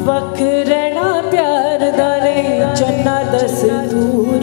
ਵੱਖ ਰਹਿਣਾ ਪਿਆਰ ਦਾ ਨਹੀਂ ਚੰਨਾ ਦਸ ਦੂਰ